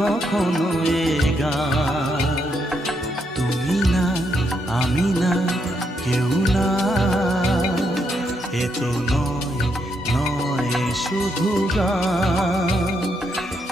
কখনো এ তুমি না, আমি না, কেউ না। এ তো নয় নয় শুধু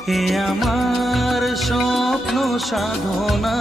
এ আমার স্বপ্ন সাধনা।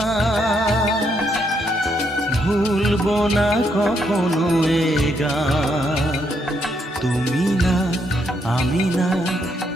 ভুলবো না কখনো এ তুমি না, আমি না,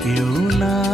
কেউ না।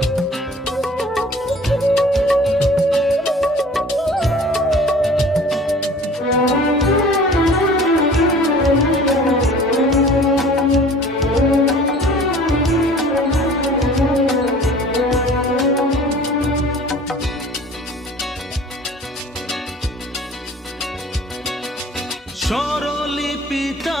স্বরলিপিতা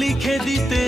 লিখে দিতে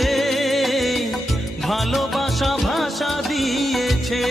ভালোবাসা ভাষা দিয়েছে।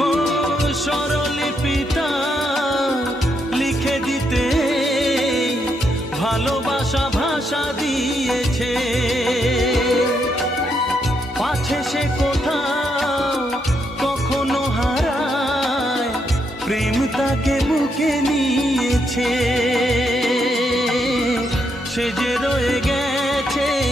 ও লিখে দিতে ভালোবাসা ভাষা দিয়েছে।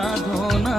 সাধনা।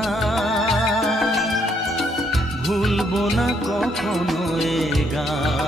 ভুলব না কখনো এ গান।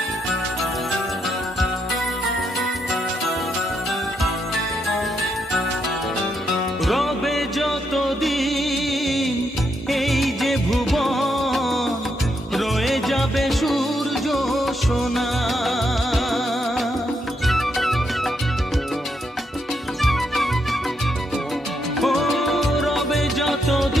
attendu.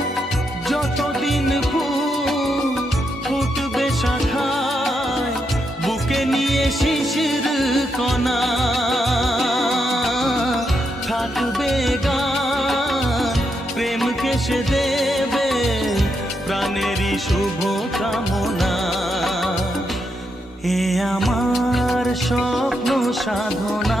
সাধনা।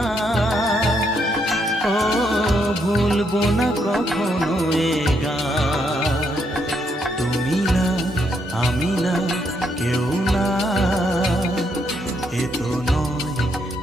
ও, ভুলবো না কখনো এ গান তুমি না, আমি না, কেউ না। এ তো নয়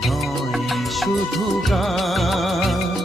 নয় শুধু গান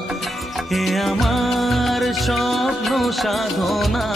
এ আমার স্বপ্ন সাধনা।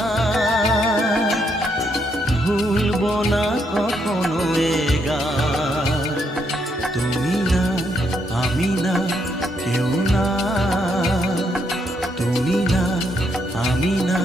আমি না,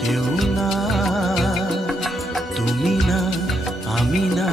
কেউ না, তুমি না, আমি না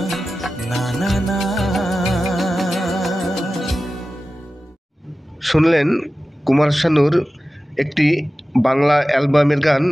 না না না। শুনলেন কুমার শানুর একটি বাংলা অ্যালবামের গান,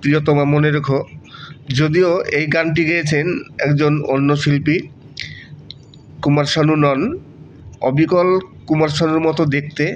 প্রিয়তমা মনে রেখো। যদিও এই গানটি গেয়েছেন একজন অন্য শিল্পী, কুমার শানু নন, অবিকল কুমার শানুর মতো দেখতে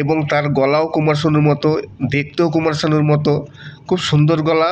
এবং তার গলাও কুমার শানুর মতো, দেখতেও কুমার শানুর মতো। খুব সুন্দর গলা।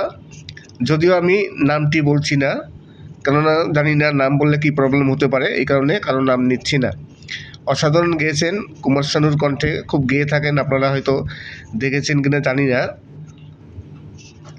যদিও আমি নামটি বলছি না, কেননা জানি না নাম বললে কি প্রবলেম হতে পারে এই কারণে কারও নাম নিচ্ছি না। অসাধারণ গেয়েছেন কুমার শানুর কণ্ঠে। খুব গেয়ে থাকেন, আপনারা হয়তো দেখেছেন কিনা জানি না।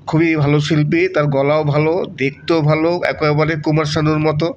খুবই ভালো শিল্পী, তার গলাও ভালো, দেখতেও ভালো, একেবারে কুমার শানুর মতো।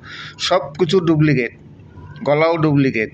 সব কিছু ডুপ্লিকেট গলাও ডুপ্লিকেট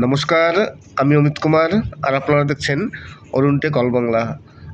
নমস্কার, আমি অমিত কুমার, আর আপনারা দেখছেন অরুণ টেক অল বাংলা।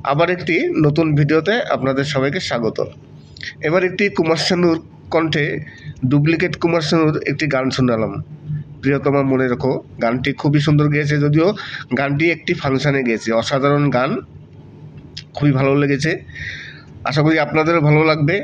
আবার একটি নতুন ভিডিওতে আপনাদের সবাইকে স্বাগত। এবার একটি কুমার শানুর কণ্ঠে ডুপ্লিকেট কুমার শানুর একটি গান শোনালাম। প্রিয়তমা, মনে রেখো, গানটি খুবই সুন্দর গেয়েছে, যদিও গানটি একটি ফাংশানে গেয়েছে। অসাধারণ গান, খুবই ভালো লেগেছে। আশা করি আপনাদেরও ভালো লাগবে।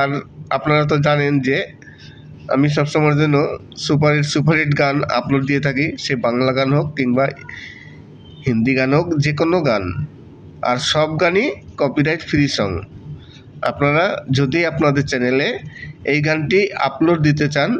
আর আপনারা তো জানেন যে আমি সবসময়ের জন্য সুপারহিট সুপারহিট গান আপলোড দিয়ে থাকি। সে বাংলা গান হোক কিংবা হিন্দি গান হোক যে কোনো গান। আর সব গানই কপিরাইট ফ্রি সং আপনারা যদি আপনাদের চ্যানেলে এই গানটি আপলোড দিতে চান,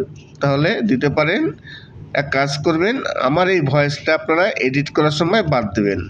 তাহলে দিতে পারেন। এক কাজ করবেন, আমার এই ভয়েসটা আপনারা এডিট করার সময় বাদ দেবেন।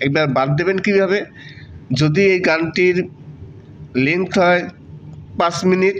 একবার বাদ দেবেন কীভাবে? যদি এই গানটির লেন্থ হয় পাঁচ মিনিট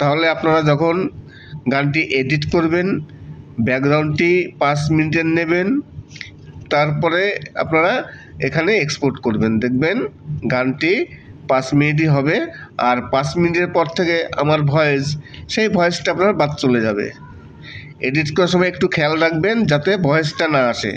তাহলে আপনারা যখন গানটি এডিট করবেন ব্যাকগ্রাউন্ডটি পাঁচ মিনিটের নেবেন, তারপরে আপনারা এখানে এক্সপোর্ট করবেন। দেখবেন গানটি পাঁচ মিনিটই হবে আর পাঁচ মিনিটের পর থেকে আমার ভয়েস সেই ভয়েসটা আপনার বাদ চলে যাবে। এডিট করার সময় একটু খেয়াল রাখবেন যাতে ভয়েসটা না আসে।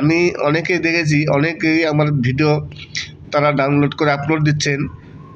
আমি অনেকে দেখেছি, অনেকেই আমার ভিডিও তারা ডাউনলোড করে আপলোড দিচ্ছেন।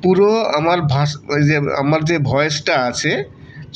পুরো আমার ভাষ যে আমার যে ভয়েসটা আছে,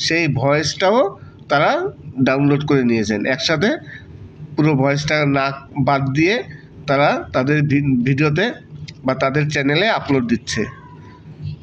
সেই ভয়েসটাও তারা ডাউনলোড করে নিয়েছেন। একসাথে পুরো ভয়েসটা না বাদ দিয়ে তারা তাদের ভিডিওতে বা তাদের চ্যানেলে আপলোড দিচ্ছে।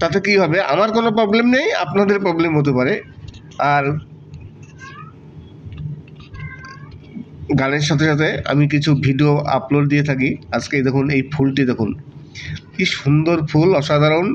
তাতে কী হবে? আমার কোনো প্রবলেম নেই, আপনাদের প্রবলেম হতে পারে। আর গানের সাথে সাথে আমি কিছু ভিডিও আপলোড দিয়ে থাকি। আজকে দেখুন, এই ফুলটি দেখুন। কি সুন্দর ফুল, অসাধারণ।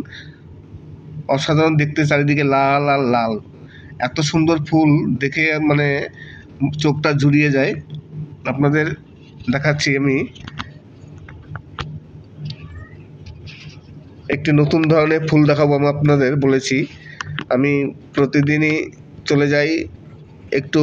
অসাধারণ দেখতে চারিদিকে লাল আর লাল। এত সুন্দর ফুল দেখে মানে চোখটা জুড়িয়ে যায়। আপনাদের দেখাচ্ছি আমি। একটি নতুন ধরনের ফুল দেখাবো আমি আপনাদের, বলেছি। আমি প্রতিদিনই চলে যাই একটু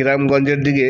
গ্রামগঞ্জের দিকে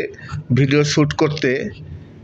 ভিডিও শ্যুট করতে।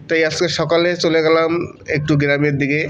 তাই আজকে সকালে চলে গেলাম একটু গ্রামের দিকে।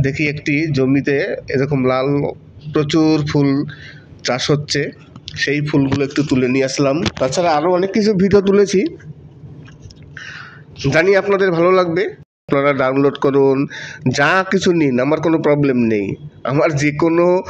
দেখি একটি জমিতে এরকম লাল প্রচুর ফুল চাষ হচ্ছে। সেই ফুলগুলো একটু তুলে নিয়ে আসলাম। তাছাড়া আরও অনেক কিছু ভিডিও তুলেছি। জানি আপনাদের ভালো লাগবে। আপনারা ডাউনলোড করুন। যা কিছু নিন, আমার কোনো প্রবলেম নেই। আমার যে কোনো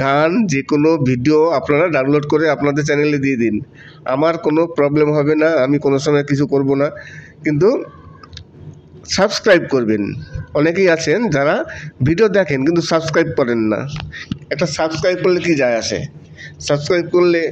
গান যে কোনো ভিডিও আপনারা ডাউনলোড করে আপনাদের চ্যানেলে দিয়ে দিন। আমার কোনো প্রবলেম হবে না, আমি কোনো সময় কিছু করব না। কিন্তু সাবস্ক্রাইব করবেন। অনেকেই আছেন যারা ভিডিও দেখেন কিন্তু সাবস্ক্রাইব করেন না। একটা সাবস্ক্রাইব করলে কি যায় আসে? সাবস্ক্রাইব করলে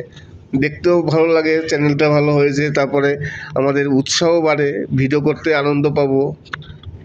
দেখতেও ভালো লাগে, চ্যানেলটা ভালো হয়েছে, তারপরে আমাদের উৎসাহ বাড়ে, ভিডিও করতে আনন্দ পাবো।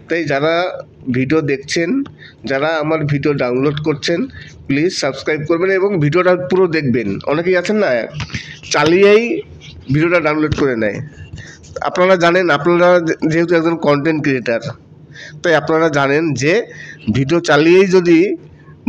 তাই যারা ভিডিও দেখছেন, যারা আমার ভিডিও ডাউনলোড করছেন, প্লিজ সাবস্ক্রাইব করবেন এবং ভিডিওটা পুরো দেখবেন। অনেকেই আছেন না, চালিয়েই ভিডিওটা ডাউনলোড করে নেয়। আপনারা জানেন, আপনারা যেহেতু একজন কন্টেন্ট ক্রিয়েটার তাই আপনারা জানেন যে ভিডিও চালিয়েই যদি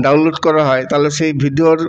ডাউনলোড করা হয়, তাহলে সেই ভিডিওর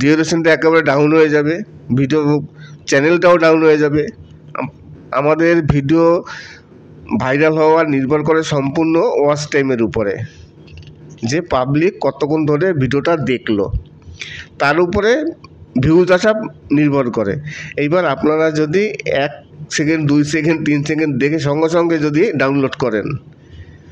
ডিউরেশনটা একেবারে ডাউন হয়ে যাবে ভিডিও চ্যানেলটাও ডাউন হয়ে যাবে। আমাদের ভিডিও ভাইরাল হওয়া নির্ভর করে সম্পূর্ণ ওয়াচ টাইমের উপরে, যে পাবলিক কতক্ষণ ধরে ভিডিওটা দেখল। তার উপরে ভিউজ আসা নির্ভর করে। এইবার আপনারা যদি এক সেকেন্ড দুই সেকেন্ড তিন সেকেন্ড দেখে সঙ্গে সঙ্গে যদি ডাউনলোড করেন।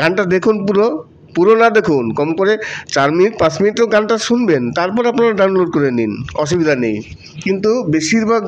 গানটা দেখুন পুরো পুরো না দেখুন, কম করে চার মিনিট, পাঁচ মিনিটও গানটা শুনবেন, তারপর আপনারা ডাউনলোড করে নিন, অসুবিধা নেই। কিন্তু বেশিরভাগ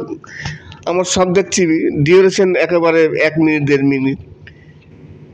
আমার সব দেখছি ডিউরেশন একেবারে এক মিনিট, দেড় মিনিট,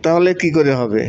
তাহলে কি করে হবে?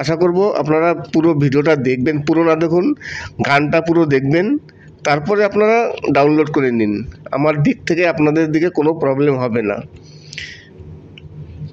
আশা করব আপনারা পুরো ভিডিওটা দেখবেন, পুরো না দেখুন, গানটা পুরো দেখবেন তারপরে আপনারা ডাউনলোড করে নিন। আমার দিক থেকে আপনাদের দিকে কোনো প্রবলেম হবে না।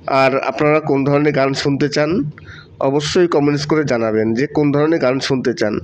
আর আপনারা কোন ধরনের গান শুনতে চান, অবশ্যই কমেন্টস করে জানাবেন যে কোন ধরনের গান শুনতে চান।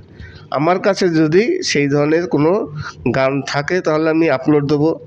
আমার কাছে যদি সেই ধরনের কোনো গান থাকে, তাহলে আমি আপলোড দেবো।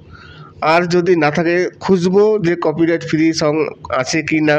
আর যদি না থাকে, খুঁজবো যে কপিরাইট ফ্রি সং আছে কি না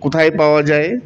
কোথায় পাওয়া যায়।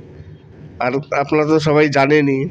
আর আপনারা তো সবাই জানেনই।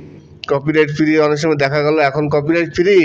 কপিরাইট ফ্রি অনেক সময় দেখা গেল, এখন কপিরাইট ফ্রি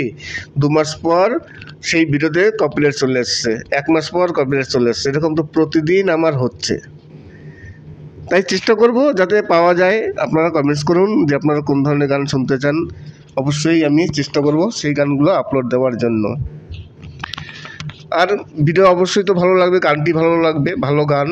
দু মাস পর সেই ভিডিওতে কপিরাইট চলে এসছে। এক মাস পর কপিরাইট চলে এসছে। এরকম তো প্রতিদিন আমার হচ্ছে। তাই চেষ্টা করব যাতে পাওয়া যায়। আপনারা কমেন্টস করুন যে আপনারা কোন ধরনের গান শুনতে চান। অবশ্যই আমি চেষ্টা করব সেই গানগুলো আপলোড দেওয়ার জন্য। আর ভিডিও অবশ্যই তো ভালো লাগবে, গানটি ভালো লাগবে, ভালো গান।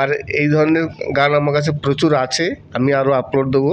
আর এই ধরনের গান আমার কাছে প্রচুর আছে, আমি আরও আপলোড দেবো।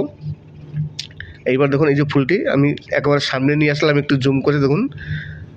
এইবার দেখুন এই যে ফুলটি, আমি একেবারে সামনে নিয়ে আসলাম, একটু জুম করে দেখুন।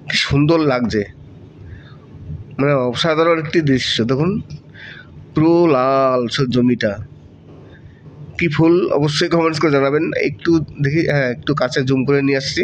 কি সুন্দর লাগছে। মানে অসাধারণ একটি দৃশ্য, দেখুন। পুরো লাল জমিটা। কি ফুল? অবশ্যই কমেন্টস করে জানাবেন। একটু দেখি হ্যাঁ একটু কাছে জুম করে নিয়ে আসছি।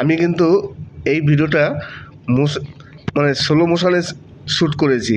আমি কিন্তু এই ভিডিওটা মানে স্লো মোশনে শ্যুট করেছি।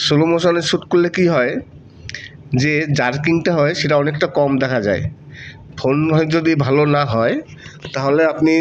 স্লো মোশনে শ্যুট করলে কি হয়? যে জার্কিংটা হয়, সেটা অনেকটা কম দেখা যায়। ফোন যদি ভালো না হয়, তাহলে আপনি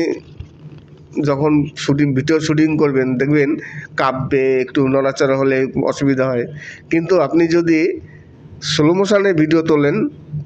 যখন শুটিং ভিডিও শুটিং করবেন, দেখবেন কাঁপবে, একটু নড়াচড়া হলে অসুবিধা হয়। কিন্তু আপনি যদি স্লো মোশনে ভিডিও তোলেন,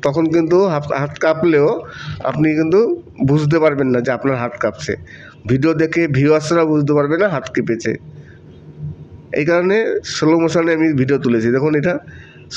তখন কিন্তু হাত হাত কাঁপলেও আপনি কিন্তু বুঝতে পারবেন না যে আপনার হাত কাঁপছে। ভিডিও দেখে ভিউয়ার্সরা বুঝতে পারবে না হাত কেঁপেছে। এই কারণে স্লো মোশনে আমি ভিডিও তুলেছি। দেখুন এটা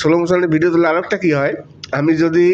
স্লো মোশনে ভিডিও তুলে আরেকটা কী হয়? আমি যদি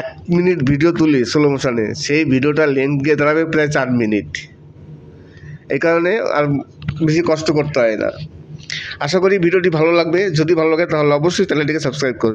এক মিনিট ভিডিও তুলি স্লো মোশনে সেই ভিডিওটা লেন্থ গিয়ে দাঁড়াবে প্রায় চার মিনিট। এই কারণে আর বেশি কষ্ট করতে হয় না। আশা করি ভিডিওটি ভালো লাগবে। যদি ভালো লাগে তাহলে অবশ্যই চ্যানেলটিকে সাবস্ক্রাইব করবে।